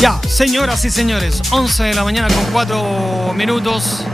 Ya, señoras y señores, 11 de la mañana con 4 minutos.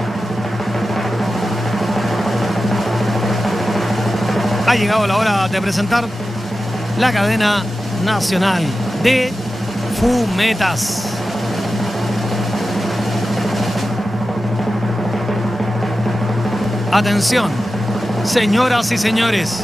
Ha llegado la hora de presentar la cadena nacional de fumetas. Atención, señoras y señores.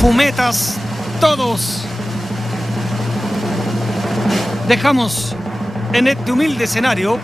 Fumetas todos. Dejamos en este humilde escenario,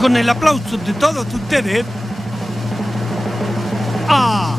con el aplauso de todos ustedes, a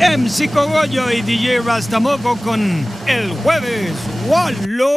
MC Cogollo y DJ Rastamoco con el jueves Wallo.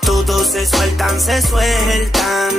Todos se sueltan, se sueltan.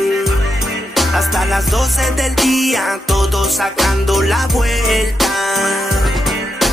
Hasta las 12 del día, todos sacando la vuelta.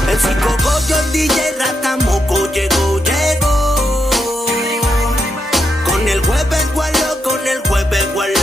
El psicogoyo, el DJ Ratamoco llegó, llegó. Con el jueves gualo, con el jueves gualo.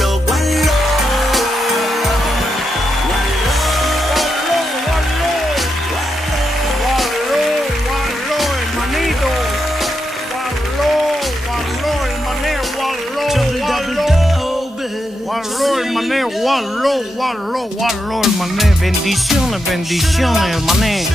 Guarro, el mané, guarro, guarro, guarro, el. Bendiciones, bendiciones, el mané.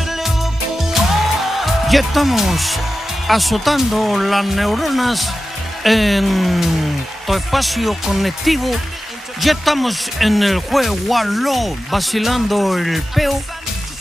Ya estamos azotando las neuronas en tu espacio conectivo. Ya estamos en el juego Warlow, vacilando el peo,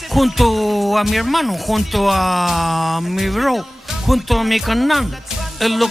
junto a mi hermano, junto a mi bro, junto a mi canal, en los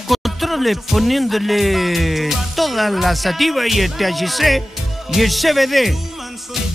controles poniéndole todas las sativas y el THC y el CBD.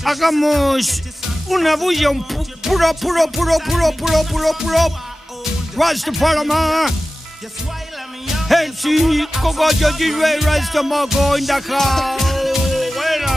Hagamos una bulla, un pu- puro, puro, puro, puro, puro, puro, puro. Rastafari, MC, Cogollo, DJ Rastamoco in the house. Buena.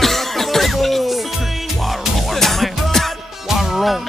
Guarro.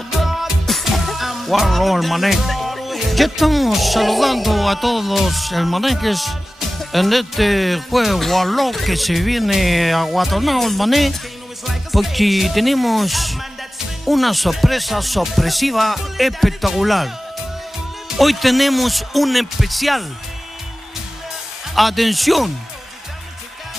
Guarro, hermané. Ya estamos saludando a todos los hermaneques en este juego Guarro que se viene aguatonado, hermané, porque tenemos una sorpresa sorpresiva espectacular. Hoy tenemos un especial. Atención.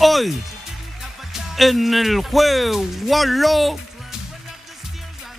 Hoy en el juego Warlow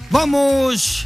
vamos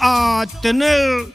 a tener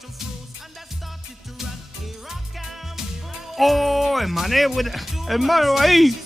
Oh, el mané, hermano, ahí,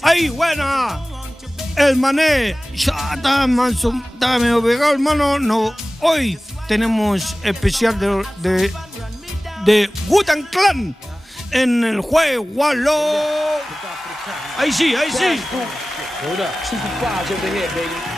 ahí, buena. El mané, ya está manso, está medio pegado, hermano. No, hoy tenemos especial de, de, de Wutan Clan en el juego Wallo. Ahí sí, ahí sí.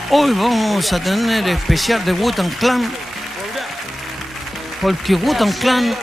Hoy vamos a tener especial de Wutan Clan. Porque Wutan Clan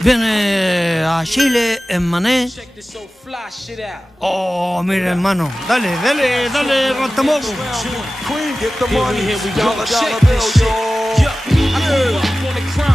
viene a Chile en Mané. Oh, mira hermano, dale, dale, dale, Rastamoco.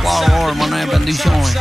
Favor, Mané, bendiciones.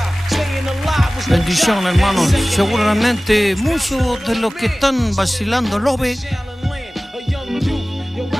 Bendiciones, hermano. Seguramente muchos de los que están vacilando Lobe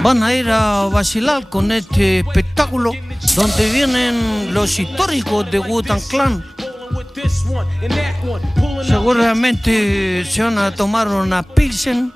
van a ir a vacilar con este espectáculo donde vienen los históricos de Wutan Clan. Seguramente se van a tomar una pilsen.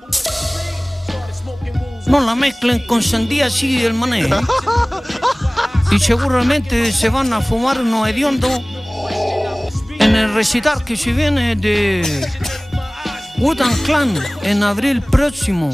No la mezclen con sandía así el manejo. Y seguramente se van a fumar unos hediondos en el recital que se viene de Wutan Clan en abril próximo.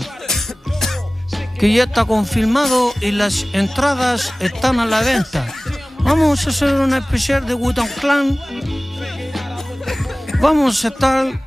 Que ya está confirmado y las entradas están a la venta. Vamos a hacer un especial de Wutan Clan. Vamos a estar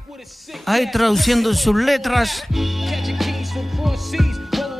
ahí traduciendo sus letras.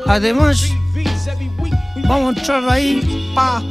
Además, vamos a entrar ahí pa,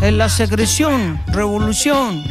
en la secreción, revolución,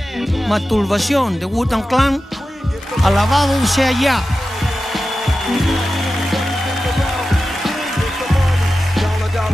masturbación de Wutan Clan. Alabado sea ya.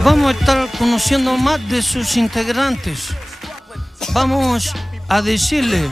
Vamos a estar conociendo más de sus integrantes. vamos a decirle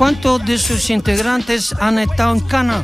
cuántos de sus integrantes han estado en Cana.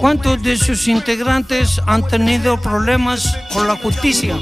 ¿Cuántos de sus integrantes han tenido problemas con la justicia?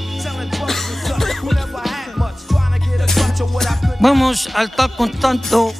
Vamos a estar contando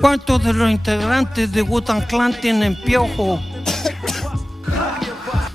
cuántos de los integrantes de Wutan Clan tienen piojo.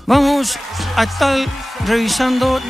Vamos a estar revisando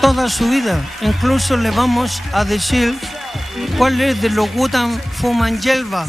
toda su vida. Incluso le vamos a decir cuáles de los Wutan fuman hierba.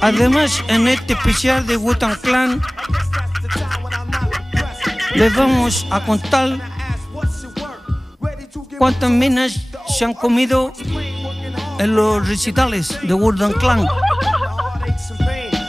Además, en este especial de Wutan Clan, les vamos a contar cuántas minas se han comido en los recitales de Wutan Clan.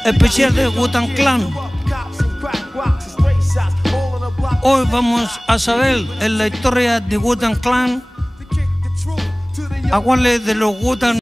Especial de Wutan Clan. Hoy vamos a saber en la historia de Wutan Clan a cuáles de los Wutan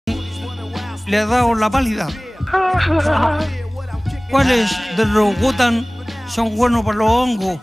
le ha dado la válida. ¿Cuáles de los Wutan son buenos para los hongos?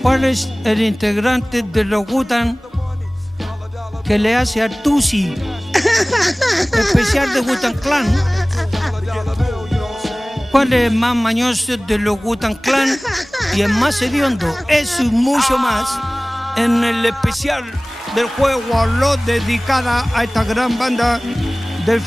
¿Cuál es el integrante de los Wutan que le hace a Tusi? Especial de Wutan Clan. ¿Cuál es más mañoso de los Wutan Clan y el más hediondo? Eso y mucho más en el especial del juego Warlord dedicada a esta gran banda del,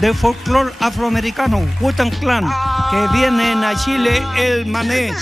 del folclore afroamericano, Wutan Clan, que viene a Chile el mané.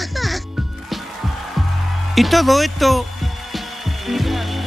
Y todo esto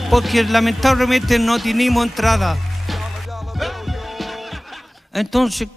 porque lamentablemente no tenemos entrada. Entonces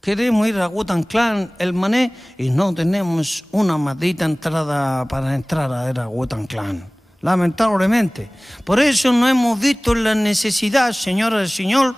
queremos ir a Wutan Clan, el mané, y no tenemos una maldita entrada para entrar a ver a Wutan Clan. Lamentablemente. Por eso no hemos visto la necesidad, señora y señor,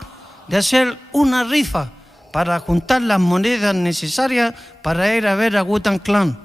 de hacer una rifa para juntar las monedas necesarias para ir a ver a Wutan Clan,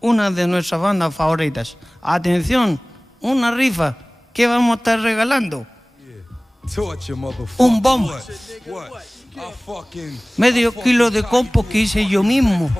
una de nuestras bandas favoritas. Atención, una rifa. ¿Qué vamos a estar regalando? Motherfucker. Un bombo. Medio kilo de compo que hice yo mismo.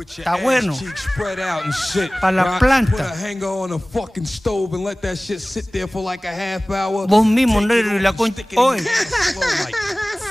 Está bueno. cheeks spread out and shit. Pa' la planta. Put a hanger on a fucking stove and let that shit sit there for like a half hour. Vos mismo, negro, y la and con- stick it in Oye. your ass slow like-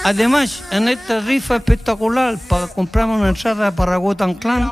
Además, en esta rifa espectacular para comprar una entrada para Wotan Clan,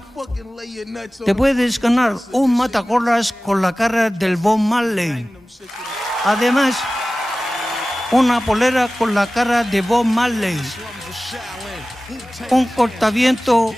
te puedes ganar un matacolas con la cara del Bob Marley. Además, una polera con la cara de Bob Marley. Un cortaviento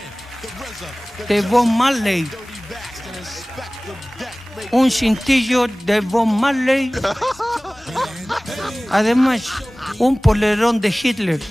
de Bob Marley. Un cintillo de Bob Marley. Además, un polerón de Hitler.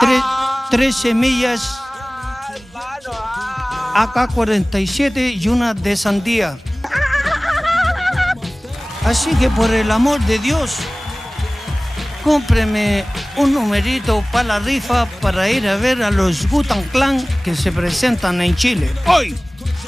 Tres, tres semillas AK-47 y una de sandía. Así que por el amor de Dios, cómpreme un numerito para la rifa para ir a ver a los Gutan Clan que se presentan en Chile. Hoy,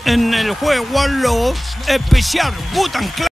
en el juego Warlord especial Gutan Clan.